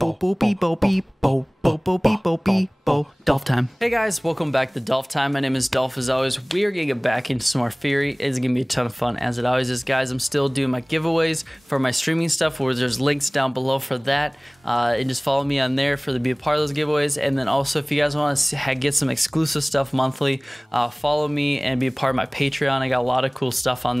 Bo bo beep bo bo bo bo beep bo bo Dolph time. Hey guys, welcome back to Dolph time. My name is Dolph as always. We are gonna get back into some more Furi. It's gonna be a ton of fun as it always is, guys. I'm still doing my giveaways for my streaming stuff where there's links down below for that. Uh, and just follow me on there for to be a part of those giveaways. And then also if you guys want to get some exclusive stuff monthly, uh, follow me and be a part of my Patreon. I got a lot of cool stuff on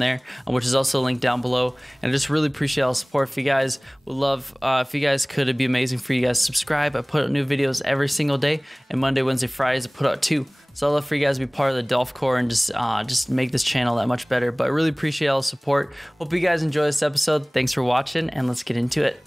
there, uh, which is also linked down below. And I just really appreciate all the support. If you guys would love, uh, if you guys could, it'd be amazing for you guys to subscribe. I put out new videos every single day, and Monday, Wednesday, Fridays, I put out two. So I'd love for you guys to be part of the Dolph Corps and just uh, just make this channel that much better. But I really appreciate all the support. Hope you guys enjoy this episode. Thanks for watching, and let's get into it.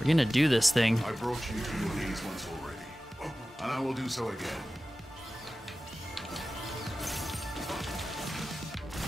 We're gonna do this thing. I brought you to your knees once already, and I will do so again.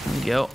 There we go.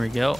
Here we go.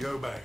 Go back.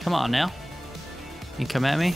Come on now. You come at me.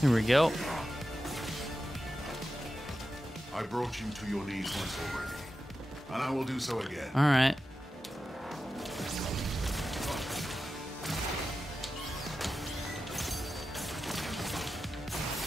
Here we go. I brought you to your knees once already, and I will do so again. All right.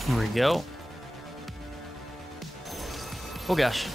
Here we go. Oh gosh.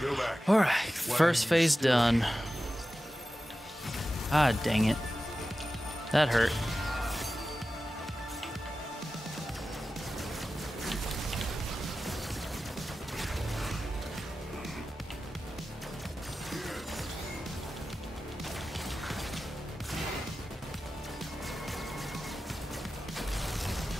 Go back. All right, first phase done. Ah, dang it. That hurt.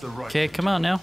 The right. Okay, come on now.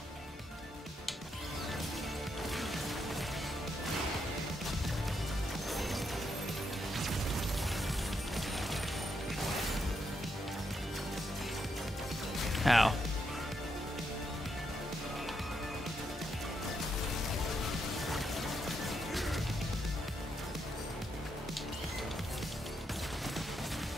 Ow.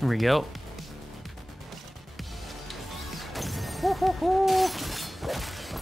Here we go.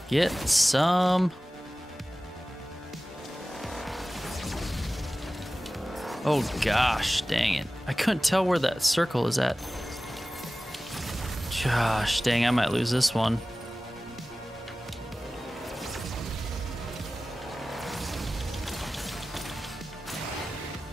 Get some. Oh gosh, dang it. I couldn't tell where that circle is at. Gosh, dang, I might lose this one.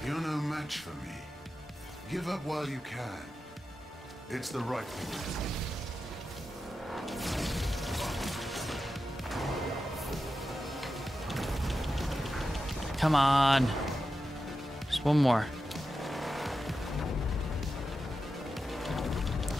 You're no match for me. Give up while you can. It's the right thing to do. Come on. Just one more.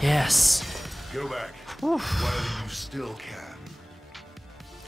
Yes. Go back while you still can.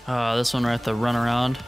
Oh, this one right the run around.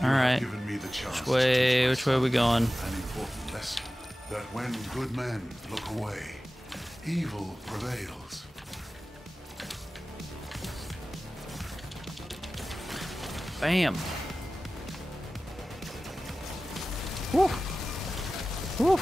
All You. Given me the chance Which way? Which way are we going? An important lesson that when good men look away, evil prevails. Bam. Woo. Woo.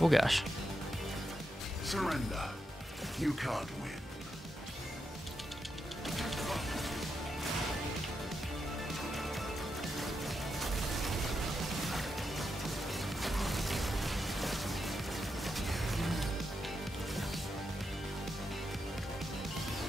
Oh gosh. Surrender. You can't win.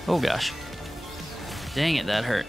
Oh gosh. Dang it, that hurt.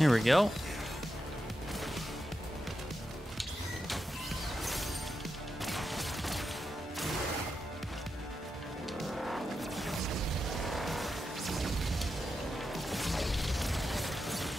Here we go.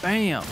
Bam.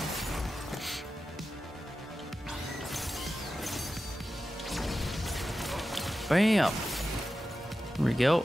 Bam. Here we go.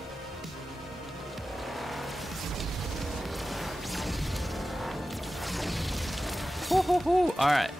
All right.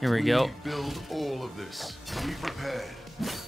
Here we, we go. build all of this. We prepared,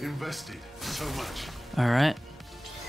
invested so much. All right.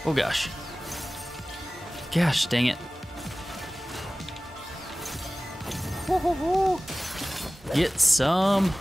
Oh gosh. Gosh, dang it. Get some.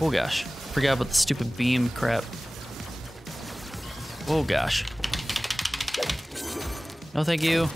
Oh gosh. Forgot about the stupid beam crap. Oh gosh. No thank you. You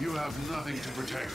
You have nothing to protect,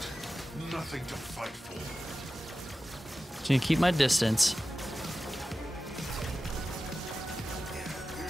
nothing to fight for. Just gonna keep my distance.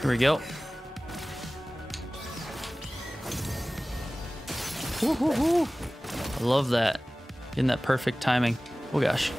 Here we go. I love that. Getting that perfect timing. Oh gosh.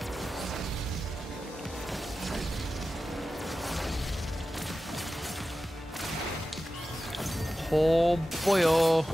Oh boy, oh.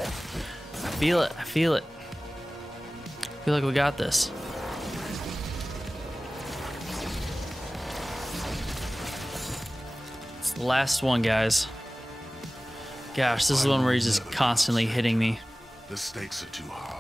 Feel it, I feel it. I feel like we got this. It's the last one, guys. Gosh, this is the one where he's just constantly hitting me. The stakes are too high.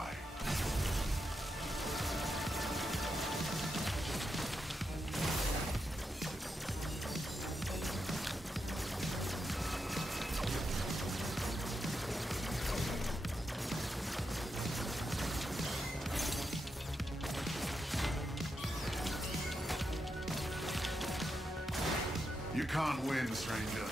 You can't win, stranger.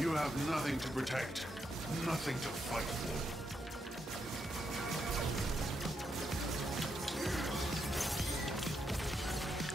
You have nothing to protect, nothing to fight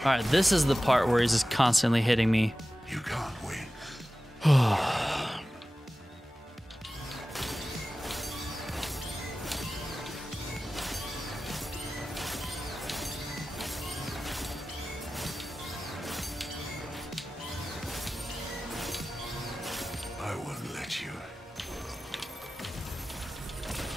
for. All right, this is the part where he's just constantly hitting me.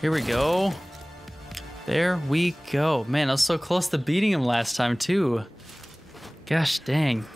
Here we go. There we go. Man, I was so close to beating him last time, too. Gosh dang.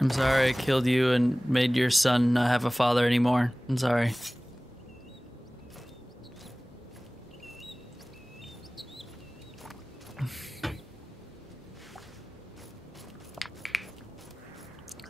I'm sorry I killed you and made your son not have a father anymore. I'm sorry.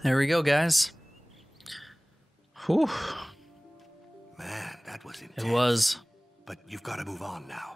There we go, guys. Whew. Man, that was intense. It was. But you've got to move on now.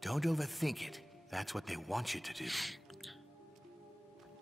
Don't overthink it. That's what they want you to do.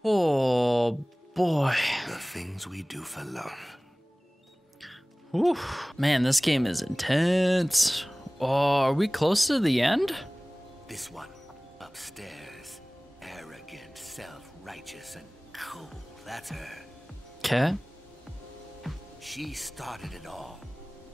Oh boy. The things we do for love. Whew. Man, this game is intense. Oh, are we close to the end? This one, upstairs, arrogant, self-righteous, and cool. That's her. Okay. She started it all.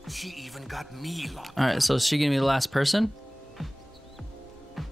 She even got me locked. All right, so is she gonna be the last person?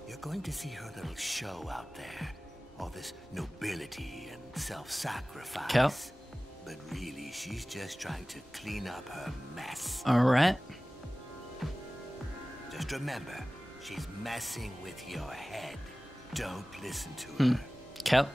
You're going to see her little show out there. All this nobility and self-sacrifice. Cal? But really, she's just trying to clean up her mess. All right. Just remember, she's messing with your head. Don't listen to Hmm. her. Kel.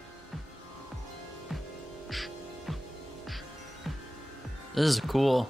This is cool.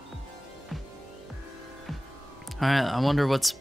All right, I wonder what's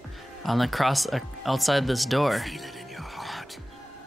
on the cross uh, outside this door. Feel it in your heart,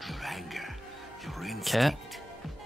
your your instinct.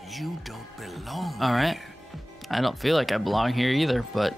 You don't belong All right. here. I don't feel like I belong here either, but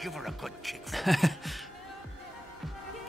Give her a good kick.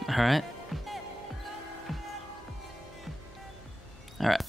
all right. All right.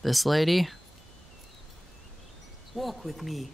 This lady. Walk with me.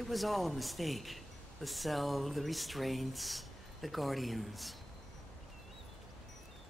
It was all a mistake. The cell, the restraints, the guardians.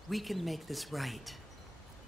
We can make this right.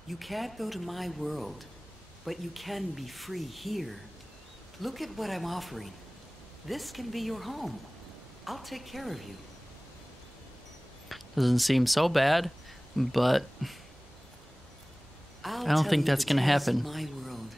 You can't go to my world, but you can be free here. Look at what I'm offering. This can be your home. I'll take care of you. Doesn't seem so bad, but I'll I don't think that's tales of happen. My world.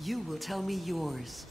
You will tell me yours.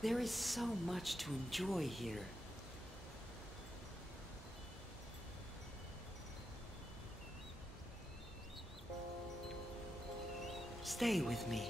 There is so much to enjoy here. Stay with me.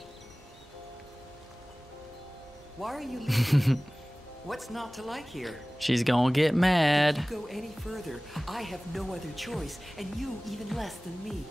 Why are you leaving? What's not to like here? she's gonna get mad. Go any further, I have no other choice, and you even less than me.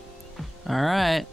All right.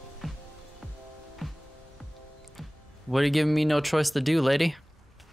What are you giving me no choice to do, lady?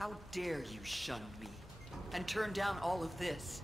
How dare you shun me and turn down all of this?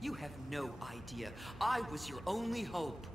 You have no idea. I was your only hope.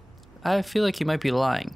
I feel like you might be lying.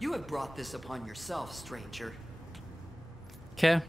You have brought this upon yourself, stranger. Okay.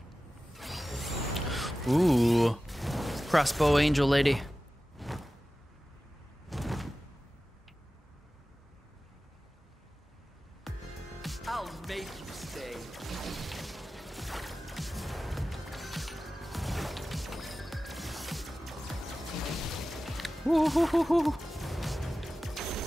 Ooh. Crossbow angel lady.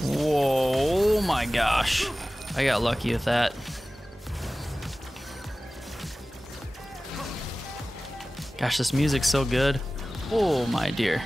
Whoa, my gosh. I got lucky with that. Gosh, this music's so good. Oh my dear.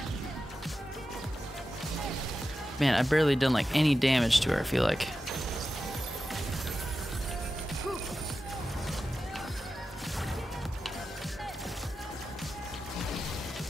Man, I barely done like any damage to her, I feel like.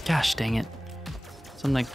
Gosh dang it. Something like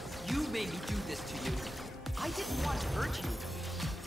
didn't want to hurt you,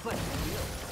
but I will.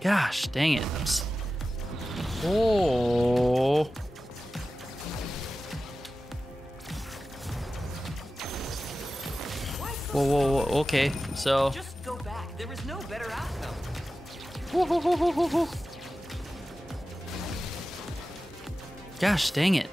Gosh, dang it. I'm Oh. Whoa, whoa, whoa. Okay, so. Just go back. There is no better outcome. Gosh, dang it.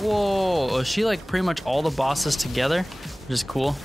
Whoa. She like pretty much all the bosses together? Which is cool.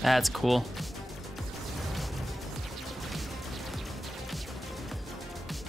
That's cool.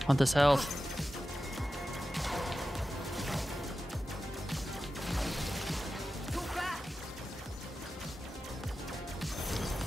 Want this health?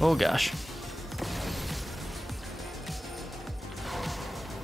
Oh gosh.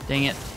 Dang it.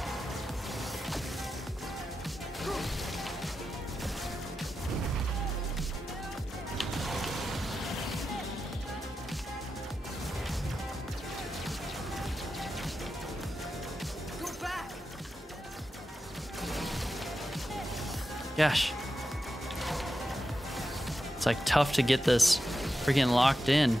Tough to get this freaking locked in.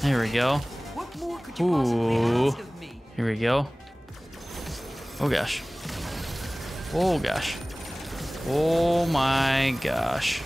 There we go. What more could you possibly Ooh. ask of me? Here we go. Oh gosh. Oh gosh. Oh my gosh.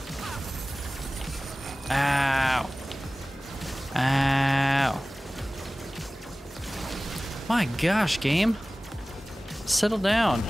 Ow. Ow. My gosh, game. Settle down.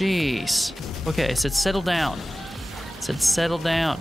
Jeez. Okay, I said settle down. I said settle down.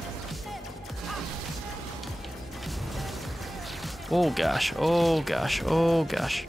Oh gosh, oh gosh, oh gosh.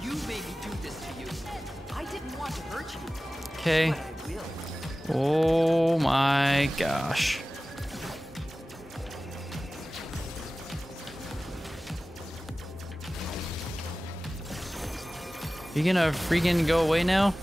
You made me do this to you. I didn't want to hurt you, Okay. but I will. Oh my gosh. You gonna freaking go away now?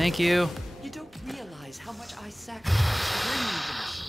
Thank you. You don't realize how much I sacrificed to bring you this.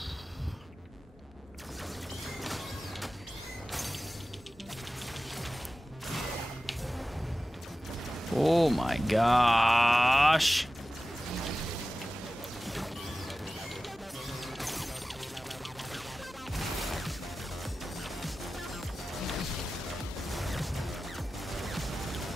Oh my gosh.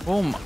Oh my.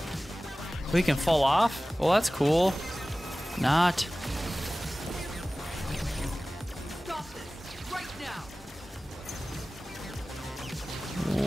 We can fall off? Well, that's cool. Not.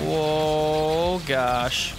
Whoa, gosh.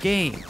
Game.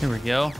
Here we go.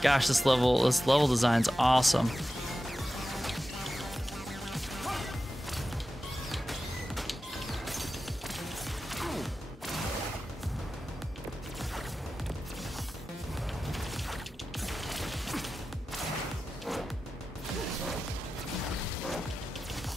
Gosh, this level, this level design's awesome.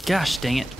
Gosh, dang it.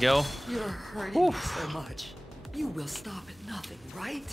Go. You're hurting me so much. You will stop at nothing, right?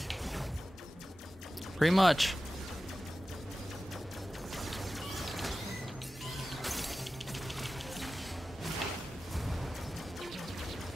Pretty much.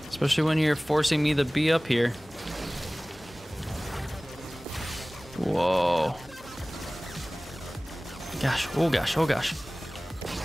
Especially when you're forcing me to be up here. Whoa. Gosh, oh gosh, oh gosh.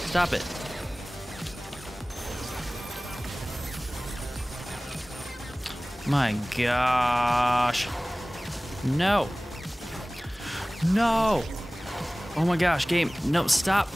Stop it. My gosh. No. No. Oh my gosh, game. No, stop.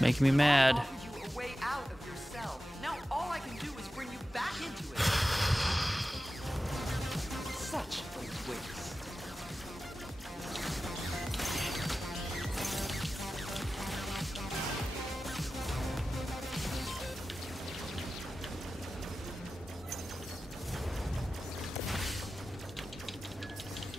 Making me mad.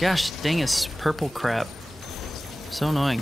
Gosh dang this purple crap. So annoying.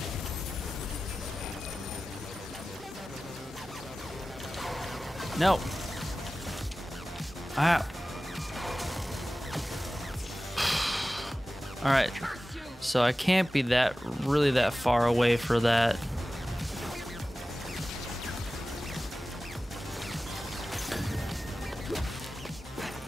No. Ah. Alright. So I can't be that really that far away for that.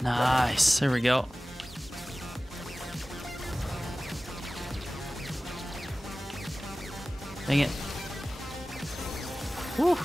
Nice. There we go. Dang it. Whew.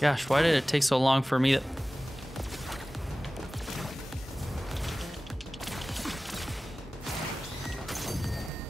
Gosh, why did it take so long for me to...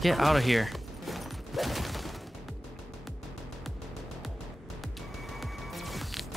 Get out of here.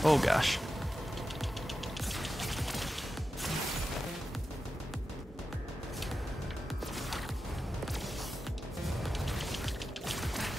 Oh gosh.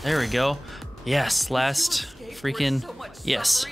There we go. Yes, last freaking yes.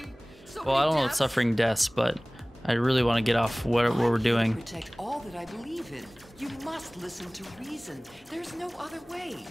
Well, I don't know what suffering deaths, but I really want to get off what, what we're doing. Protect all that I believe in. You must listen to reason. There's no other way.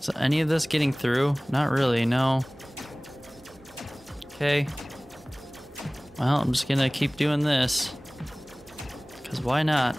So any of this getting through? Not really, no. Okay. Well, I'm just gonna keep doing this. Cause why not?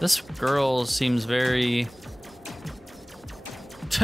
This girl seems very...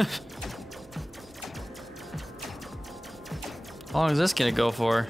How long is this gonna go for?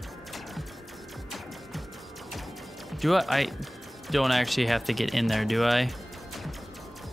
Do I? I don't actually have to get in there, do I?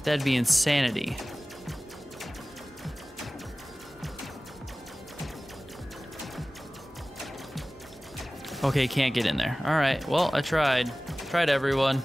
That'd be insanity. Okay, can't get in there. All right, well, I tried. Tried everyone.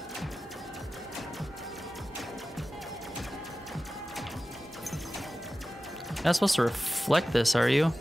Not supposed to reflect this, are you?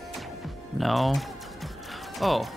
No. Oh.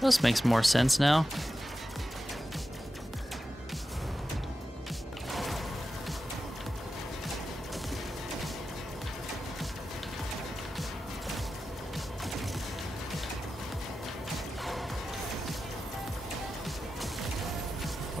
This makes more sense now.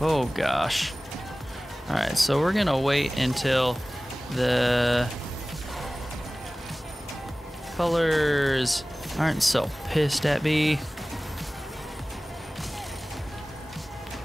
Oh gosh. Alright, so we're gonna wait until the colors aren't so pissed at me.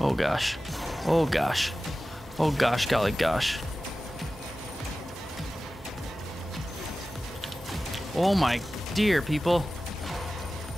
Oh gosh. Oh gosh. Oh gosh, golly gosh. Oh my dear people.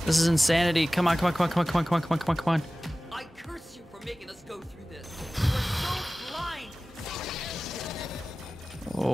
This is insanity. Come on, come on, come on, come on, come on, come on, come on, come on, come on.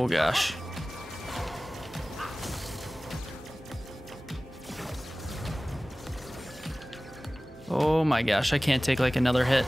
Oh gosh. Oh my gosh, I can't take like another hit.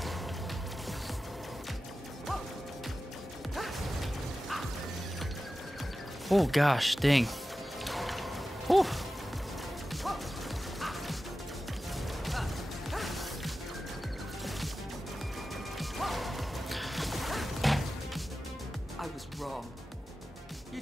Oh gosh, dang.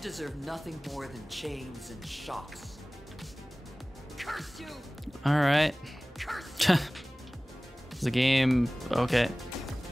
Deserve nothing more than chains and shocks. Curse you! Alright. Curse the game okay.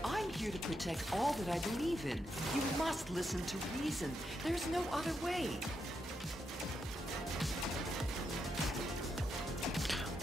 I'm here to protect all that I believe in. You must listen to reason. There's no other way.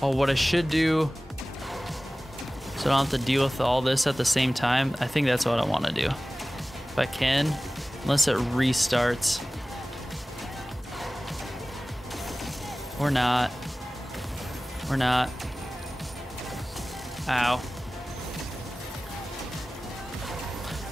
Oh, what I should do so I don't have to deal with all this at the same time. I think that's what I want to do. If I can, unless it restarts. Or not. Or not. Ow.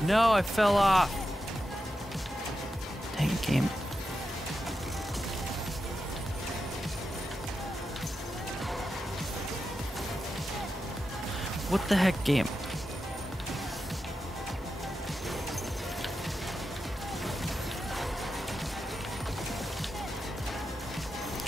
No, I fell off. Dang it, game. What the heck game?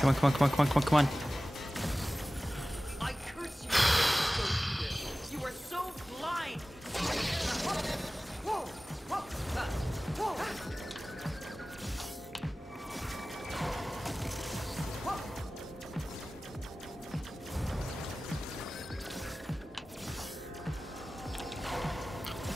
Come on, come on, come on, come on, come on, come on.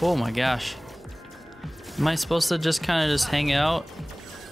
Oh my gosh. Am I supposed to just kind of just hang out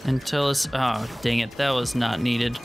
until it's... Oh, dang it. That was not needed.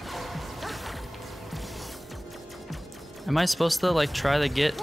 Am I supposed to, like, try to get...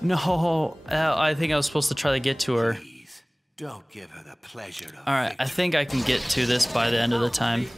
No, uh, I think I was supposed to try to get to her. Please, don't give her the pleasure of Alright, I think I can get to this by the end of the time.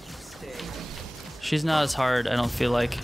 She's not as hard, I don't feel like,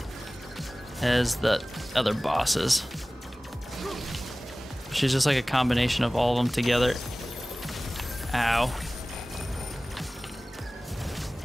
as the other bosses. She's just like a combination of all of them together. Ow.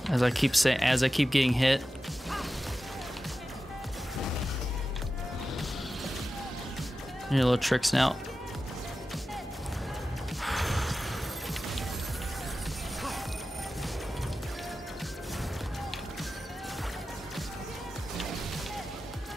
As I keep saying, as I keep getting hit. Your little tricks now.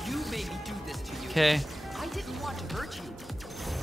You made me do this to you. Okay. I didn't want to hurt you,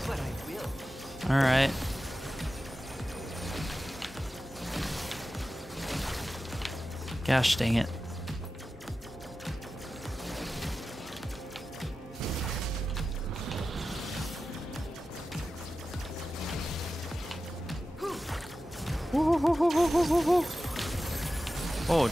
but I will. All right. Gosh dang it.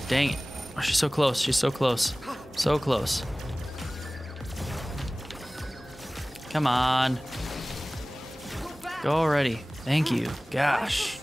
Dang it. Oh, she's so close. She's so close. So close. Come on. Go already. Thank you. Gosh.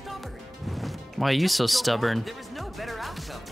Why are you so stubborn? There is no better outcome.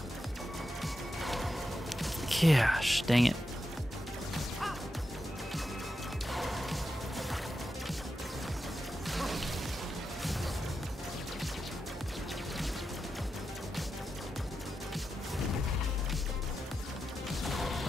Gosh, dang it.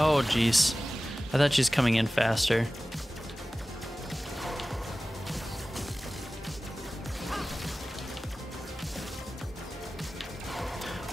Oh, jeez. I thought she's coming in faster.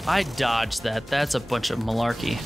I dodged that. That's a bunch of malarkey.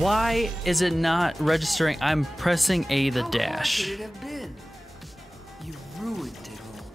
Why is it not registering? I'm pressing A the How dash. could it have been? You ruined it all.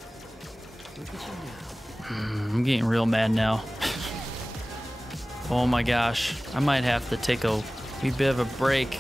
Look at you now. Hmm, I'm getting real mad now. oh my gosh. I might have to take a wee bit of a break.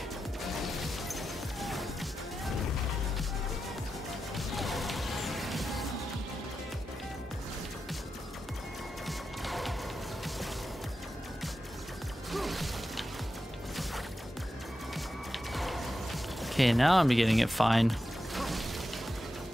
Okay, now I'm getting it fine.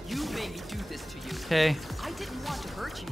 You made me do this to you. Okay. I didn't want to hurt you,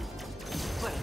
but I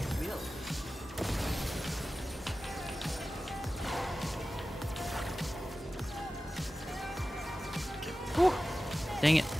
will. Dang it.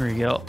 There we go.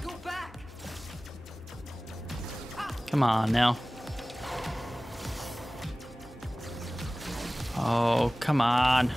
Go! Come on now. Oh, come on.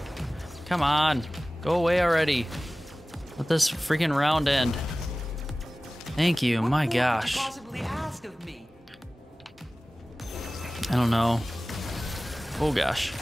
Come on. Go away already. Let this freaking round end. Thank you. What My gosh. ask of me? I don't know. Oh gosh.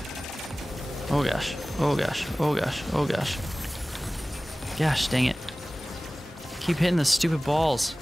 Oh gosh. Oh gosh. Oh gosh. Oh gosh. Gosh dang it. Keep hitting the stupid balls.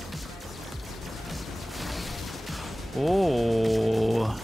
Oh.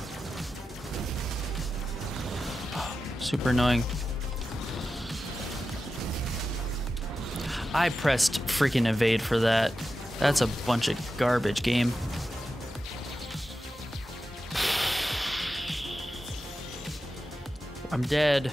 Super annoying. I pressed freaking evade for that. That's a bunch of garbage game. I'm dead.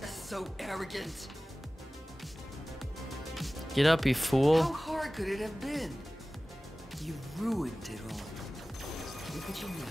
That's so arrogant. Get up, you How fool. hard could it have been? You ruined it all. Look at you now.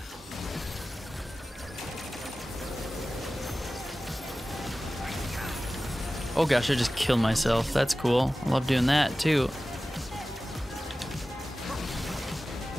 Oh gosh, I just killed myself. That's cool. I love doing that too.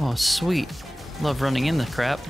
Oh, sweet. Love running in the crap.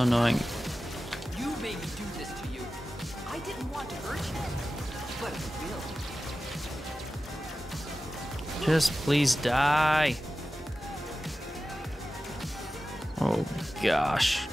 So annoying. You made me do this to you. I didn't want to hurt you, but I will. Just please die. Oh gosh.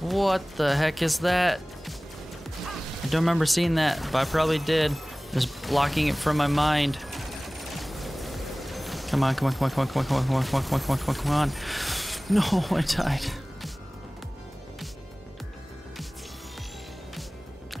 What the heck is that? I don't remember seeing that, but I probably did. Just blocking it from my mind. Come on, come on, come on, come on, come on, come on, come on, come on, come on, come on, come on, come on. No, I died.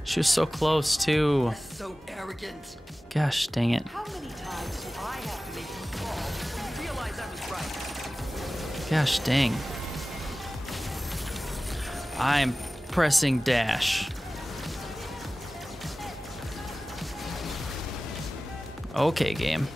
She was so close too. So arrogant. Gosh dang it. How many times do I have to make you fall you realize I was right? Gosh dang. I'm pressing dash. Okay, game.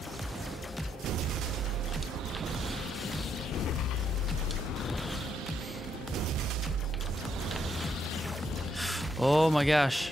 Oh my gosh.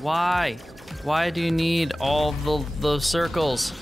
Why? Why do you need all the, the circles?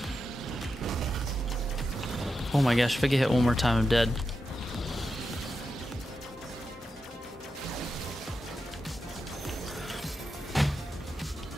Oh my gosh, if I get hit one more time, I'm dead.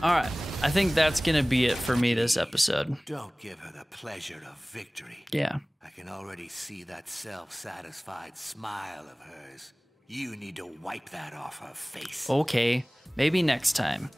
All right, I think that's gonna be it for me this episode. Don't give her the pleasure of victory. Yeah. I can already see that self-satisfied smile of hers. You need to wipe that off her face. Okay, maybe next time.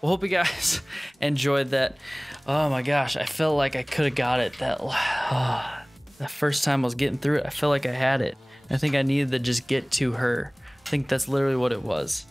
Well, hope you guys enjoyed that. Oh my gosh, I felt like I could have got it that uh, the first time I was getting through it. I felt like I had it. I think I needed to just get to her. I think that's literally what it was.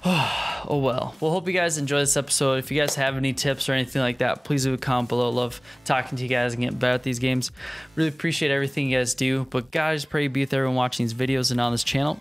oh well. Well, hope you guys enjoy this episode. If you guys have any tips or anything like that, please leave a comment below. Love talking to you guys and getting better at these games. Really appreciate everything you guys do. But guys, pray you be with everyone watching these videos and on this channel.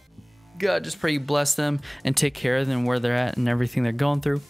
God, just pray you bless them and take care of them where they're at and everything they're going through.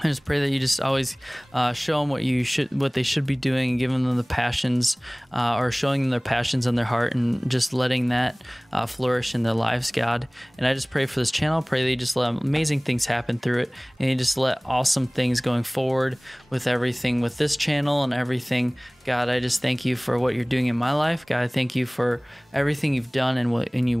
I just pray that you just always uh, show them what you should, what they should be doing, and giving them the passions, uh, or showing them their passions in their heart, and just letting that uh, flourish in their lives, God. And I just pray for this channel. Pray that you just let amazing things happen through it, and you just let awesome things going forward with everything with this channel and everything. God, I just thank you for what you're doing in my life. God, I thank you for everything you've done and what and you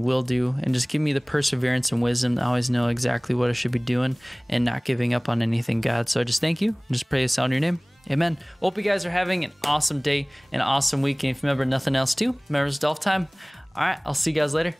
will do, and just give me the perseverance and wisdom to always know exactly what I should be doing and not giving up on anything, God. So I just thank you. Just pray this out in your name. Amen. Hope you guys are having an awesome day, an awesome week. And if you remember nothing else too, remember it's Dolph time. All right, I'll see you guys later.